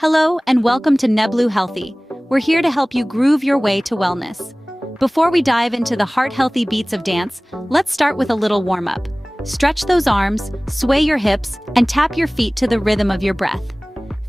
Hello and welcome to Nebloo Healthy. We're here to help you groove your way to wellness. Before we dive into the heart-healthy beats of dance, let's start with a little warm-up. Stretch those arms, sway your hips, and tap your feet to the rhythm of your breath.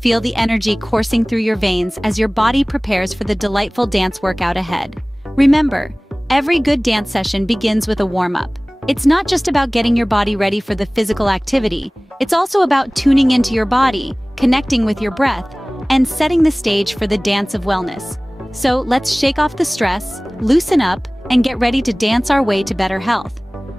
Feel the energy coursing through your veins as your body prepares for the delightful dance workout ahead. Remember, every good dance session begins with a warm-up. It's not just about getting your body ready for the physical activity, it's also about tuning into your body, connecting with your breath, and setting the stage for the dance of wellness. So let's shake off the stress, loosen up, and get ready to dance our way to better health.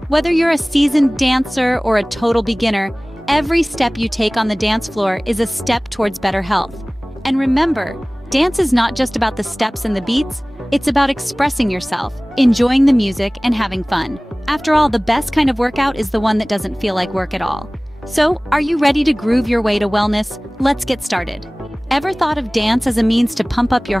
Whether you're a seasoned dancer or a total beginner, every step you take on the dance floor is a step towards better health. And remember, dance is not just about the steps and the beats, it's about expressing yourself, enjoying the music, and having fun. After all, the best kind of workout is the one that doesn't feel like work at all. So, are you ready to groove your way to wellness? Let's get started. Ever thought of dance as a means to pump up your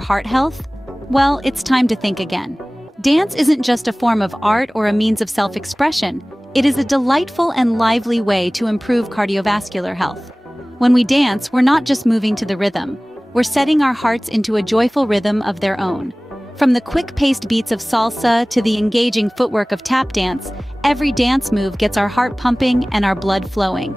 heart health? Well, it's time to think again. Dance isn't just a form of art or a means of self-expression. It is a delightful and lively way to improve cardiovascular health. When we dance, we're not just moving to the rhythm. We're setting our hearts into a joyful rhythm of their own. From the quick-paced beats of salsa to the engaging footwork of tap dance, every dance move gets our heart pumping and our blood flowing.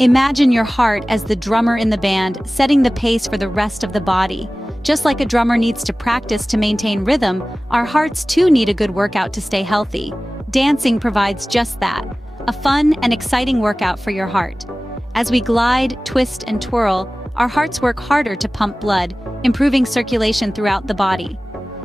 Imagine your heart as the drummer in the band, setting the pace for the rest of the body. Just like a drummer needs to practice to maintain rhythm, our hearts too need a good workout to stay healthy. Dancing provides just that, a fun and exciting workout for your heart. As we glide, twist, and twirl, our hearts work harder to pump blood, improving circulation throughout the body.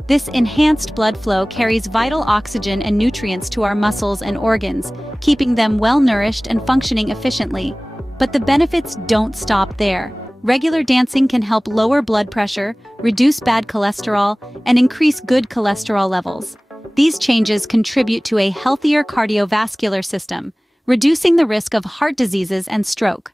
This enhanced blood flow carries vital oxygen and nutrients to our muscles and organs, keeping them well-nourished and functioning efficiently. But the benefits don't stop there. Regular dancing can help lower blood pressure, reduce bad cholesterol, and increase good cholesterol levels. These changes contribute to a healthier cardiovascular system, reducing the risk of heart diseases and stroke.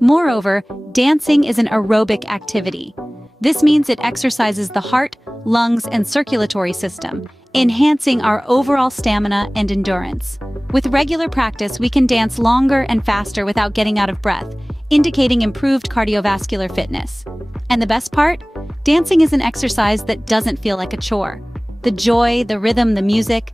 Moreover, dancing is an aerobic activity. This means it exercises the heart, lungs, and circulatory system, enhancing our overall stamina and endurance. With regular practice, we can dance longer and faster without getting out of breath, indicating improved cardiovascular fitness. And the best part? Dancing is an exercise that doesn't feel like a chore. The joy, the rhythm, the music,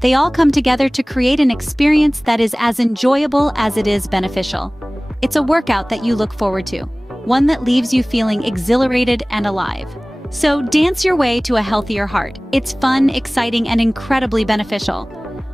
they all come together to create an experience that is as enjoyable as it is beneficial. It's a workout that you look forward to, one that leaves you feeling exhilarated and alive. So dance your way to a healthier heart. It's fun, exciting, and incredibly beneficial.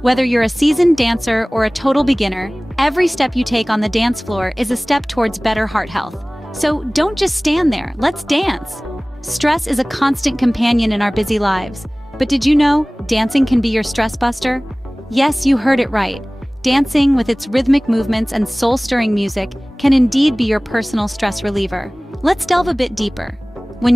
Whether you're a seasoned dancer or a total beginner, every step you take on the dance floor is a step towards better heart health. So don't just stand there, let's dance. Stress is a constant companion in our busy lives. But did you know dancing can be your stress buster? Yes, you heard it right. Dancing, with its rhythmic movements and soul-stirring music, can indeed be your personal stress reliever. Let's delve a bit deeper. When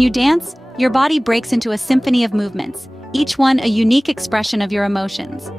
you dance, your body breaks into a symphony of movements, each one a unique expression of your emotions.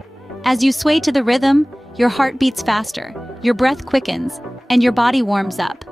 As you sway to the rhythm, your heart beats faster, your breath quickens, and your body warms up.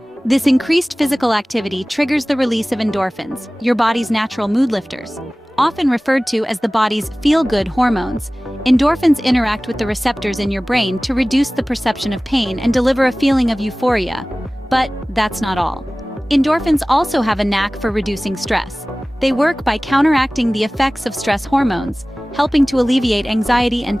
This increased physical activity triggers the release of endorphins, your body's natural mood lifters. Often referred to as the body's feel-good hormones, endorphins interact with the receptors in your brain to reduce the perception of pain and deliver a feeling of euphoria. But that's not all. Endorphins also have a knack for reducing stress. They work by counteracting the effects of stress hormones, helping to alleviate anxiety and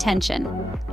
tension.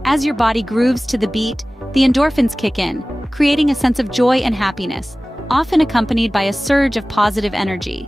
As your body grooves to the beat, the endorphins kick in, creating a sense of joy and happiness, often accompanied by a surge of positive energy.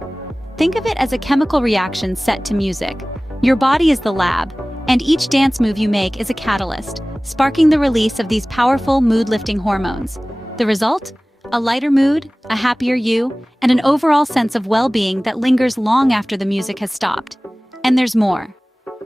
Think of it as a chemical reaction set to music. Your body is the lab, and each dance move you make is a catalyst, sparking the release of these powerful mood-lifting hormones. The result? A lighter mood, a happier you, and an overall sense of well-being that lingers long after the music has stopped. And there's more.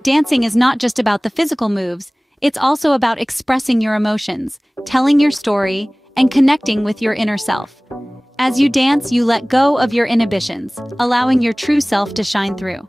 Dancing is not just about the physical moves, it's also about expressing your emotions, telling your story, and connecting with your inner self. As you dance, you let go of your inhibitions, allowing your true self to shine through.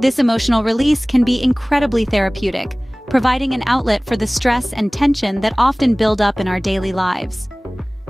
This emotional release can be incredibly therapeutic, providing an outlet for the stress and tension that often build up in our daily lives.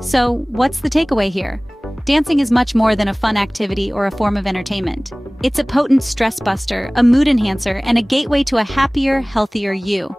So, what's the takeaway here? Dancing is much more than a fun activity or a form of entertainment. It's a potent stress buster, a mood enhancer, and a gateway to a happier, healthier you.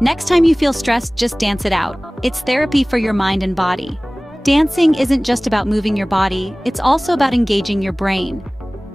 Next time you feel stressed, just dance it out. It's therapy for your mind and body. Dancing isn't just about moving your body, it's also about engaging your brain.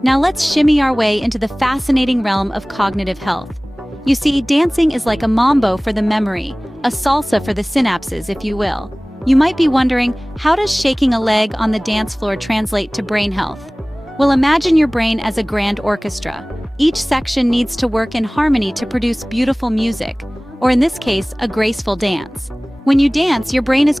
Now let's shimmy our way into the fascinating realm of cognitive health. You see, dancing is like a mambo for the memory, a salsa for the synapses, if you will. You might be wondering, how does shaking a leg on the dance floor translate to brain health? Well, imagine your brain as a grand orchestra. Each section needs to work in harmony to produce beautiful music, or in this case, a graceful dance. When you dance, your brain is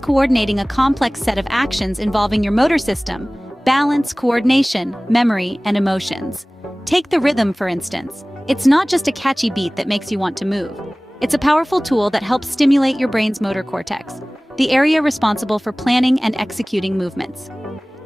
coordinating a complex set of actions involving your motor system, balance, coordination, memory, and emotions. Take the rhythm, for instance. It's not just a catchy beat that makes you want to move. It's a powerful tool that helps stimulate your brain's motor cortex, the area responsible for planning and executing movements.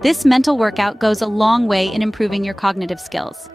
This mental workout goes a long way in improving your cognitive skills.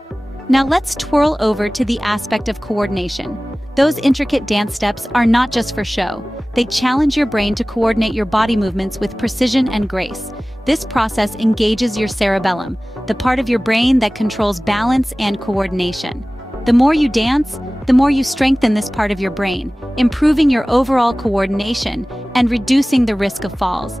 Now let's twirl over to the aspect of coordination. Those intricate dance steps are not just for show. They challenge your brain to coordinate your body movements with precision and grace. This process engages your cerebellum, the part of your brain that controls balance and coordination. The more you dance, the more you strengthen this part of your brain, improving your overall coordination and reducing the risk of falls.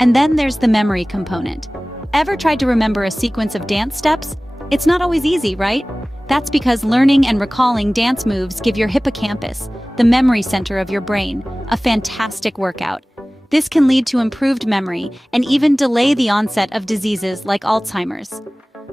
And then there's the memory component. Ever tried to remember a sequence of dance steps? It's not always easy, right? That's because learning and recalling dance moves give your hippocampus, the memory center of your brain, a fantastic workout. This can lead to improved memory and even delay the onset of diseases like Alzheimer's.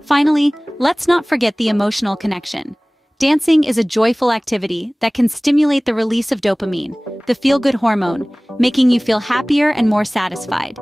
Finally, let's not forget the emotional connection. Dancing is a joyful activity that can stimulate the release of dopamine, the feel-good hormone, making you feel happier and more satisfied.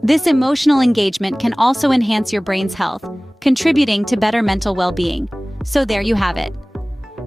This emotional engagement can also enhance your brain's health, contributing to better mental well-being. So there you have it.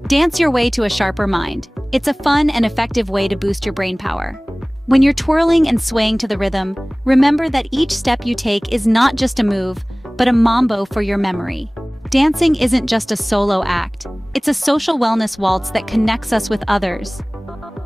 Dance your way to a sharper mind. It's a fun and effective way to boost your brain power. When you're twirling and swaying to the rhythm, remember that each step you take is not just a move, but a mambo for your memory. Dancing isn't just a solo act, it's a social wellness waltz that connects us with others.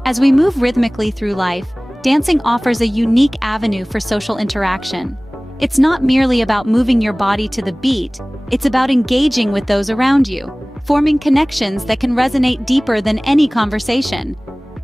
As we move rhythmically through life, dancing offers a unique avenue for social interaction. It's not merely about moving your body to the beat, it's about engaging with those around you, forming connections that can resonate deeper than any conversation.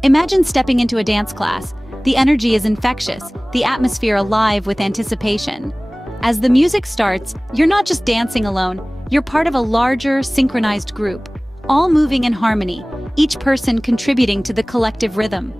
Imagine stepping into a dance class. The energy is infectious, the atmosphere alive with anticipation. As the music starts, you're not just dancing alone, you're part of a larger, synchronized group, all moving in harmony, each person contributing to the collective rhythm.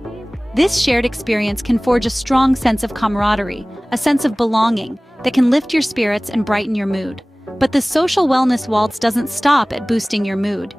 This shared experience can forge a strong sense of camaraderie, a sense of belonging, that can lift your spirits and brighten your mood. But the social wellness waltz doesn't stop at boosting your mood.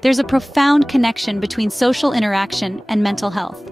There's a profound connection between social interaction and mental health.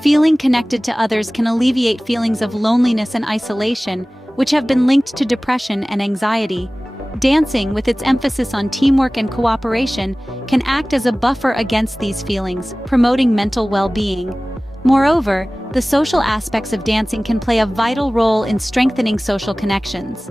Feeling connected to others can alleviate feelings of loneliness and isolation, which have been linked to depression and anxiety. Dancing, with its emphasis on teamwork and cooperation, can act as a buffer against these feelings, promoting mental well-being. Moreover, the social aspects of dancing can play a vital role in strengthening social connections.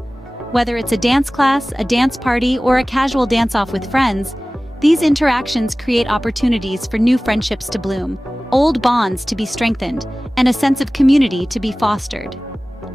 Whether it's a dance class, a dance party, or a casual dance-off with friends, these interactions create opportunities for new friendships to bloom, old bonds to be strengthened, and a sense of community to be fostered.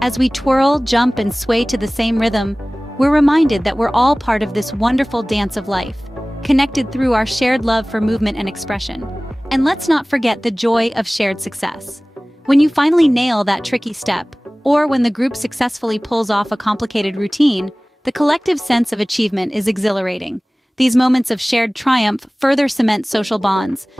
As we twirl, jump, and sway to the same rhythm, we're reminded that we're all part of this wonderful dance of life, connected through our shared love for movement and expression. And let's not forget the joy of shared success. When you finally nail that tricky step, or when the group successfully pulls off a complicated routine, the collective sense of achievement is exhilarating. These moments of shared triumph further cement social bonds,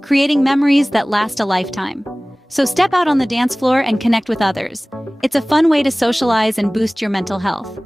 creating memories that last a lifetime. So step out on the dance floor and connect with others. It's a fun way to socialize and boost your mental health.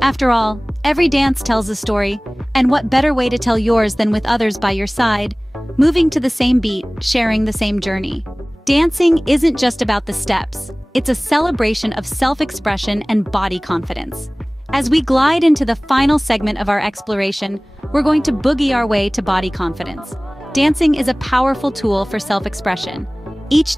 After all, every dance tells a story, and what better way to tell yours than with others by your side, moving to the same beat, sharing the same journey. Dancing isn't just about the steps, it's a celebration of self-expression and body confidence. As we glide into the final segment of our exploration, we're going to boogie our way to body confidence. Dancing is a powerful tool for self-expression. Each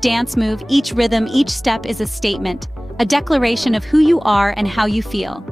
dance move, each rhythm, each step is a statement, a declaration of who you are and how you feel.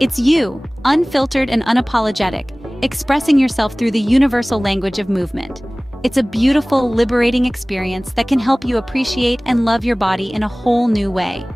It's you, unfiltered and unapologetic, expressing yourself through the universal language of movement. It's a beautiful, liberating experience that can help you appreciate and love your body in a whole new way.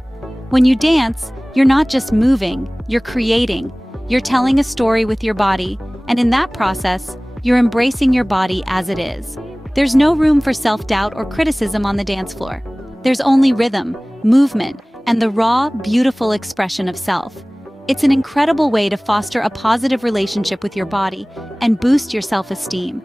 When you dance, you're not just moving, you're creating. You're telling a story with your body, and in that process, you're embracing your body as it is. There's no room for self-doubt or criticism on the dance floor. There's only rhythm, movement, and the raw, beautiful expression of self. It's an incredible way to foster a positive relationship with your body and boost your self-esteem.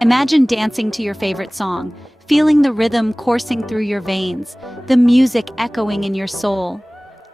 Imagine dancing to your favorite song, feeling the rhythm coursing through your veins, the music echoing in your soul.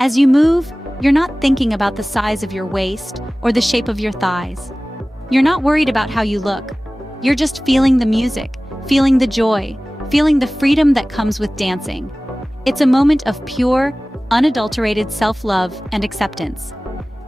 As you move, you're not thinking about the size of your waist or the shape of your thighs. You're not worried about how you look. You're just feeling the music, feeling the joy, feeling the freedom that comes with dancing. It's a moment of pure, unadulterated self-love and acceptance.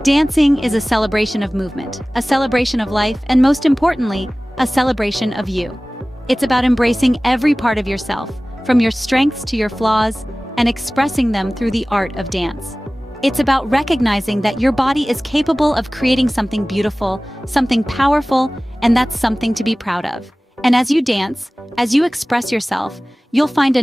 Dancing is a celebration of movement, a celebration of life, and most importantly, a celebration of you. It's about embracing every part of yourself, from your strengths to your flaws, and expressing them through the art of dance. It's about recognizing that your body is capable of creating something beautiful, something powerful, and that's something to be proud of. And as you dance, as you express yourself, you'll find a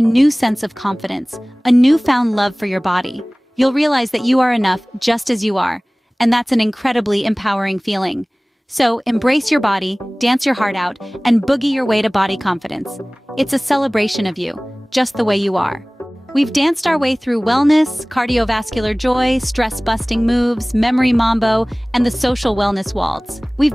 new sense of confidence, a newfound love for your body. You'll realize that you are enough just as you are, and that's an incredibly empowering feeling. So embrace your body, dance your heart out, and boogie your way to body confidence. It's a celebration of you, just the way you are. We've danced our way through wellness, cardiovascular joy, stress-busting moves, memory mambo, and the social wellness waltz. We've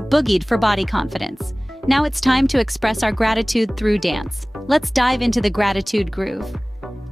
boogied for body confidence. Now it's time to express our gratitude through dance. Let's dive into the gratitude groove.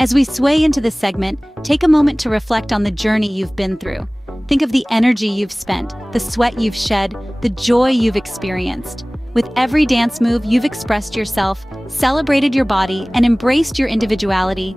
As we sway into this segment, take a moment to reflect on the journey you've been through. Think of the energy you've spent, the sweat you've shed, the joy you've experienced. With every dance move, you've expressed yourself, celebrated your body, and embraced your individuality.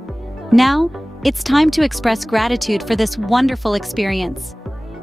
Now, it's time to express gratitude for this wonderful experience.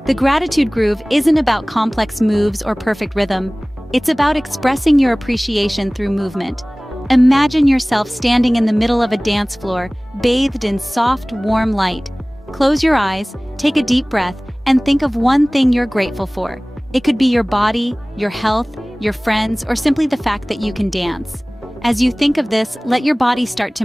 The gratitude groove isn't about complex moves or perfect rhythm. It's about expressing your appreciation through movement. Imagine yourself standing in the middle of a dance floor, bathed in soft, warm light. Close your eyes, take a deep breath, and think of one thing you're grateful for. It could be your body, your health, your friends, or simply the fact that you can dance. As you think of this, let your body start to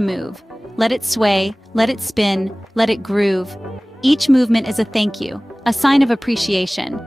move. Let it sway, let it spin, let it groove. Each movement is a thank you, a sign of appreciation.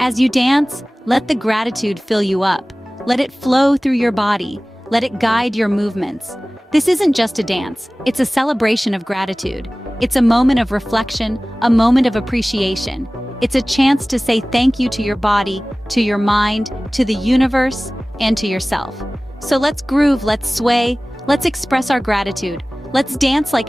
As you dance, let the gratitude fill you up. Let it flow through your body. Let it guide your movements. This isn't just a dance, it's a celebration of gratitude. It's a moment of reflection, a moment of appreciation. It's a chance to say thank you to your body, to your mind, to the universe, and to yourself. So let's groove, let's sway, let's express our gratitude. Let's dance like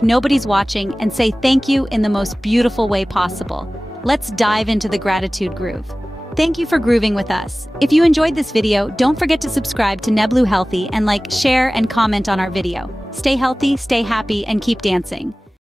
nobody's watching and say thank you in the most beautiful way possible. Let's dive into the gratitude groove. Thank you for grooving with us. If you enjoyed this video, don't forget to subscribe to Nebloo Healthy and like, share, and comment on our video. Stay healthy, stay happy, and keep dancing.